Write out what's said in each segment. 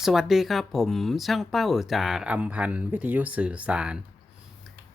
สวัสดีครับผมช่างเป้าจากอัมพันธ์วิทยุสื่อสาร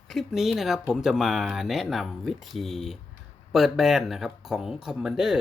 คลิปนี้นะครับผมจะมาแนะนำวิธีเปิดแบนนะครับของ Commander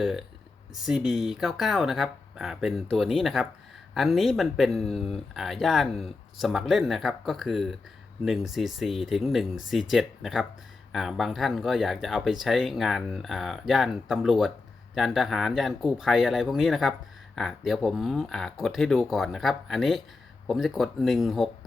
CB 99 นะครับอ่าเป็นตัวนี้นะครับ อันนี้มันเป็นอ่าย่านสมัครเล่นนะครับก็คือ 1cc ถึง 1c7 นะครับอ่าบางท่านก็อยากจะเอาไปใช้งานอ่าย่านตำรวจย่านทหารย่านกู้ภัยอะไรพวกนี้นะครับ อะเดี๋ยวผมอ่ากดให้ดูก่อนนะครับ อันนี้ผมจะกด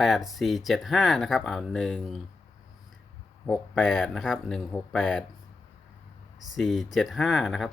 168475 นะครับ เอา 168 นะครับ 168 475 นะครับ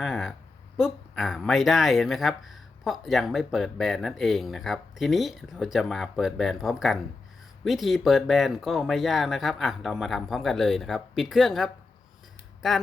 475 ปุ๊บ อ่า ไม่ได้เห็นไหมครับ เพราะยังไม่เปิดแบรนด์นั่นเองนะครับ ทีนี้เราจะมาเปิดแบรนด์พร้อมกัน วิธีเปิดแบรนด์ก็ไม่ยากนะครับ อะ เรามาทำพร้อมกันเลยนะครับ ปิดเครื่องครับ การ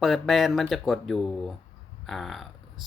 เปิดแบรนด์มันจะกดอยู่ อ่า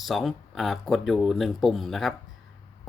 สองอ่ากดอยู่ 1 ปุ่มนะครับ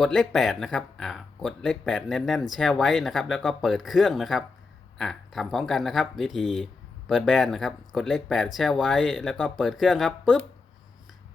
กดเลข8นะครับอ่ากดเลข 8 แน่นๆ แช่ไว้นะครับ แล้วก็เปิดเครื่องนะครับอะทำพร้อมกันนะครับ วิธีเปิดแบนนะครับ กดเลข 8 แช่ไว้ แล้วก็เปิดเครื่องครับปุ๊บ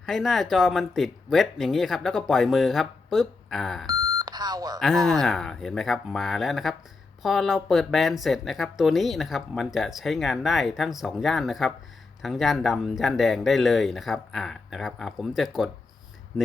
ให้หน้าจอมันติดเวทอย่างนี้ครับ แล้วก็ปล่อยมือครับปุ๊บอ่า Power อ่า on. เห็นไหมครับมาแล้วนะครับ พอเราเปิดแบรนด์เสร็จนะครับ ตัวนี้นะครับมันจะใช้งานได้ทั้ง 2 ย่านนะครับ ทั้งย่านดำย่านแดงได้เลยนะครับ อ่านะครับ อ่าผมจะกด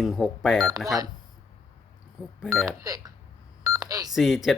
168นะครับ68 Six. Eight.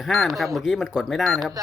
475นะครับ เมื่อกี้มันกดไม่ได้นะครับ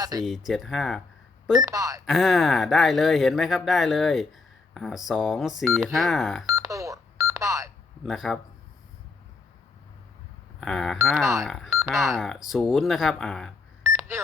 475ปึ๊บอ่า ได้เลยเห็นไหมครับได้เลย อ่าสองสี่ห้านะครับ อ่าห้าห้าศูนย์นะครับ อ่า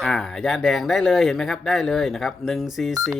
อ่าย่านแดงได้เลยเห็นไหมครับ ได้เลยนะครับหนึ่งซีซี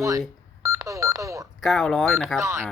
Four. Four. เก้าร้อยนะครับ อ่า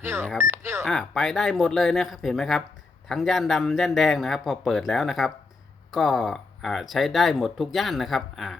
เห็นไหมครับ Zero. อ่า ไปได้หมดเลยนะครับ เห็นไหมครับ ทั้งย่านดำย่านแดงนะครับ พอเปิดแล้วนะครับ ก็อ่าใช้ได้หมดทุกย่านนะครับ อ่า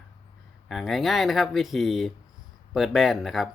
อ่าง่ายๆนะครับ วิธีเปิดแบนนะครับ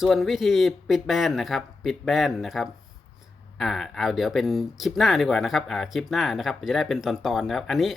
ส่วนวิธีปิดแบนนะครับ ปิดแบนนะครับ อ่า เอาเดี๋ยวเป็นคลิปหน้าดีกว่านะครับ อ่า คลิปหน้านะครับ จะได้เป็นตอนๆนะครับ อันนี้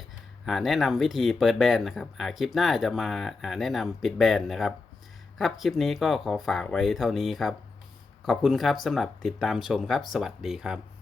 อ่าแนะนำวิธีเปิดแบนนะครับอ่าคลิปหน้าจะมาอ่าแนะนำปิดแบนนะครับ ครับคลิปนี้ก็ขอฝากไว้เท่านี้ครับ ขอบคุณครับสำหรับติดตามชมครับ สวัสดีครับ